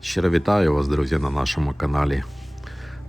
Щиро вітаю вас, друзі, на нашому каналі.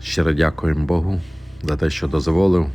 Щиро дякуємо Богу за те, що дозволив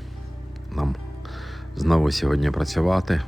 нам знову сьогодні працювати.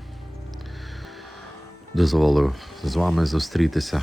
Дозволив з вами зустрітися.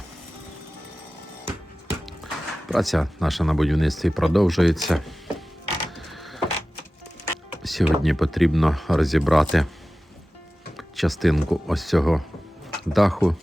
Праця наша на будівництві продовжується. Сьогодні потрібно розібрати частинку ось цього даху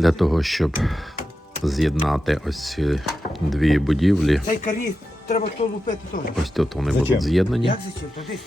для того, щоб з'єднати ось ці дві будівлі. Цей кар'єр треба то лупити теж. Ось тут вони Зачем? будуть з'єднані. Як зачем? Та десь.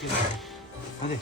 Ходи.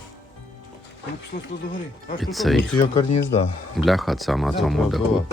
Воно пішло до гори. Аж І тут цей Тут ее карниз, бляха ця на цьому даху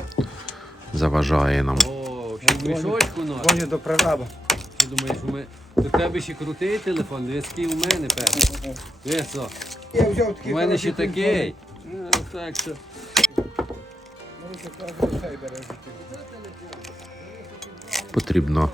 заважає нам. О, ще мішочку на. Воня до прораба. Ти думаєш, у мене... До тебе ще крутий телефон, дивись, у мене певно. Дивись, о, Я взяв такий. у мене ще такий. Ну, Так що. Потрібно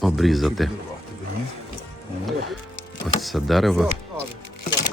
обрізати ось це дерево,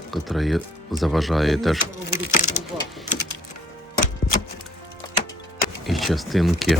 котре заважає теж і частинки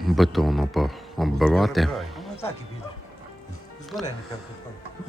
бетону пооббивати.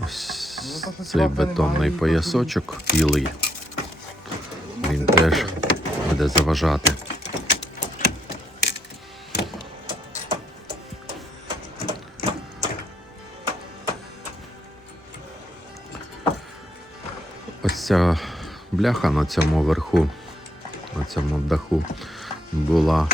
Ось цей бетонний поясочок білий. Він теж буде заважати. Ось ця бляха на цьому верху, на цьому даху була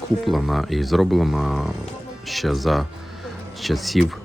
куплена і зроблена ще за часів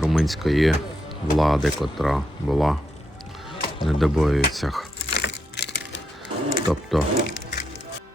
румунської влади, котра була в недобоївцях. Тобто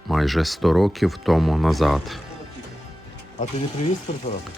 майже 100 років тому назад. А ты не привез препараты?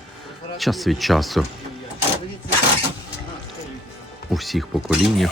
Час від часу у всіх поколіннях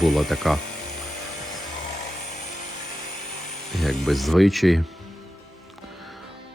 була така якби звичай,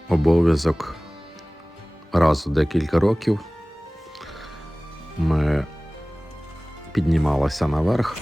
обов'язок раз у декілька років ми піднімалися наверх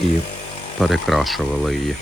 і перекрашували її.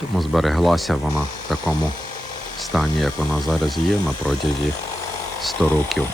Тому збереглася вона в такому стані, як вона зараз є, на протязі 100 років.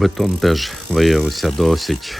Бетон теж виявився досить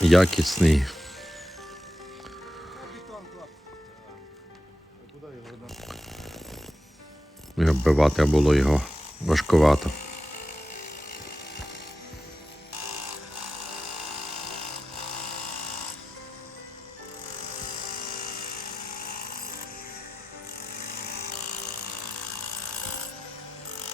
якісний. І оббивати було його важкувато.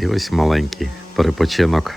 І ось маленький перепочинок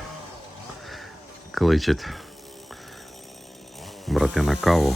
кличуть брати на каву.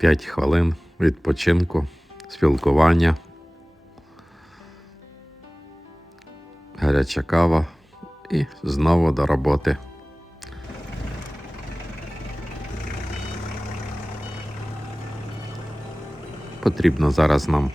П'ять хвилин відпочинку, спілкування, гаряча кава і знову до роботи. Потрібно зараз нам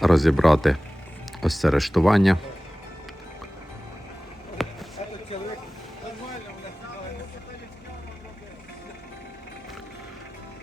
розібрати ось це рештування.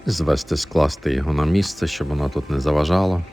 Звести, скласти його на місце, щоб воно тут не заважало.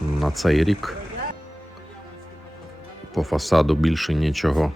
На цей рік по фасаду більше нічого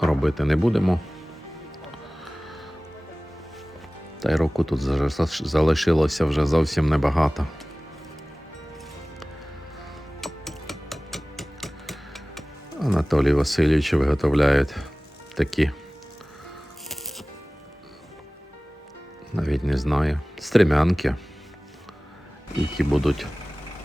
робити не будемо. Та й року тут залишилося вже зовсім небагато. Анатолій Васильович виготовляє такі, навіть не знаю, стрімянки, які будуть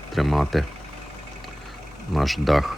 тримати наш дах.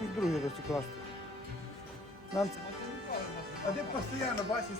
І другий розкласти. Нам. А ти постійно бачиш.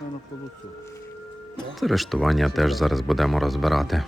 Воно по лицу. Це рештування теж зараз будемо розбирати.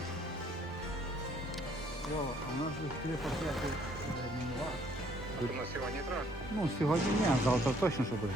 Ну, сьогодні трохи. Ну, сьогодні ні, а завтра точно що буде.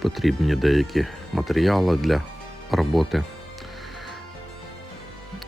Потрібні деякі матеріали для роботи.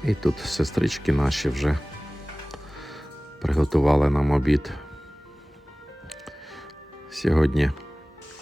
І тут сестрички наші вже приготували нам обід. Сьогодні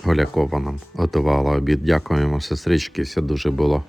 Голякова нам готувала обід. Дякуємо, сестрички, все дуже було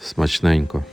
смачненько.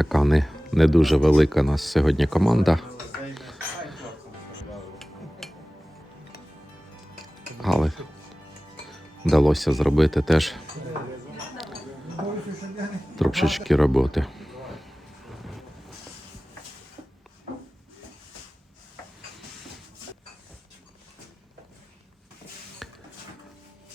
Така не, не дуже велика нас сьогодні команда. Але вдалося зробити теж трошечки роботи.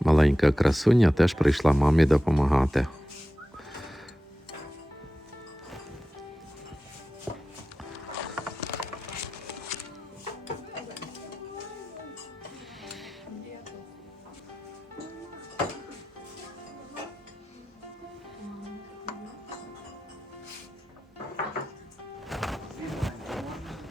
Маленька красуня теж прийшла мамі допомагати.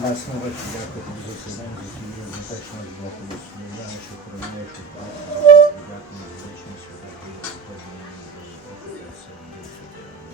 На вечір дякую за засідання, за сім'ю, за те, що нас дякую сім'я, що короне, що дякую за вічну святу.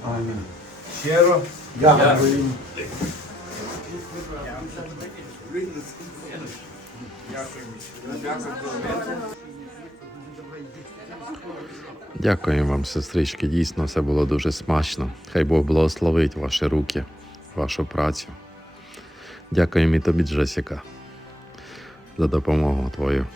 Амінь. Щиро дякую. Дякую вам, сестрички. Дійсно, все було дуже смачно. Хай Бог благословить ваші руки, вашу працю. Дякую і тобі, Джесіка, за допомогу твою.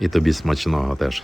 І тобі смачного теж.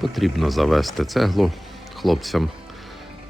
Потрібно завести цеглу хлопцям,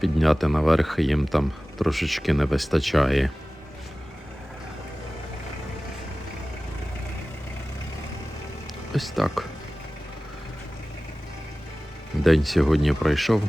підняти наверх, їм там трошечки не вистачає. Ось так. День сьогодні пройшов.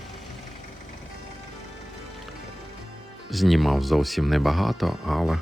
Знімав зовсім небагато, але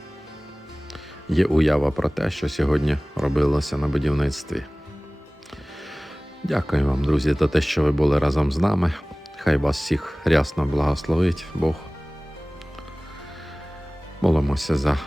є уява про те, що сьогодні робилося на будівництві. Дякую вам, друзі, за те, що ви були разом з нами. Хай вас всіх рясно благословить Бог. Молимося за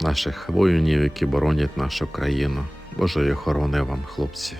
наших воїнів, які боронять нашу країну. Божої хорони вам, хлопці.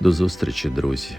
До зустрічі, друзі.